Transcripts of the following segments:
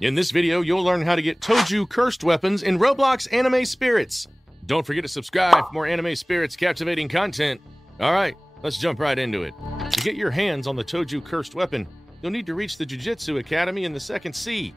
In this video, you'll learn how to get Toju cursed weapons in Roblox Anime Spirits. Don't forget to subscribe for more Anime Spirits captivating content. Alright, let's jump right into it. To get your hands on the Toju cursed weapon, you'll need to reach the Jujutsu Academy in the second sea.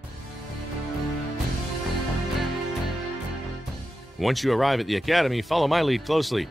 Once you arrive at the academy, follow my lead closely.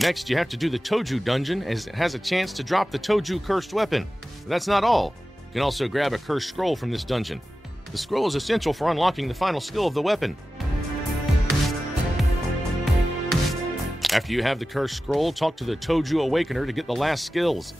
Next, you have to do the Toju dungeon, as it has a chance to drop the Toju cursed weapon. But that's not all. You can also grab a cursed scroll from this dungeon. The scroll is essential for unlocking the final skill of the weapon. After you have the cursed scroll, talk to the Toju Awakener to get the last skills.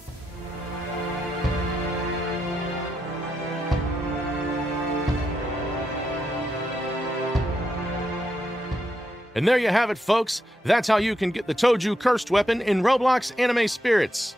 And there you have it, folks. That's how you can get the Toju cursed weapon in Roblox Anime Spirits.